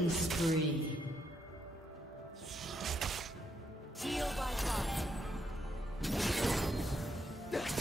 Killing spree.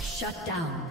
Shut down.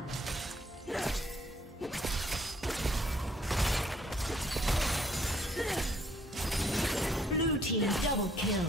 Blue team double kill.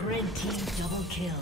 Red team double kill.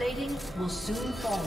Plating will soon fall.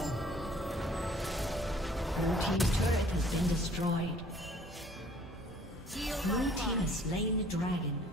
Blue team turret has been destroyed. Blue team has slain the dragon.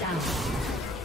Down.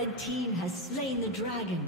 Red team has slain the dragon.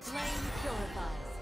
Flame purifies.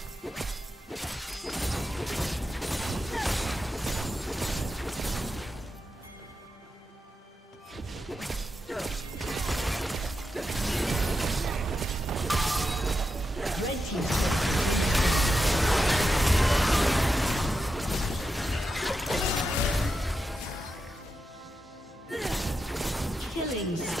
Killing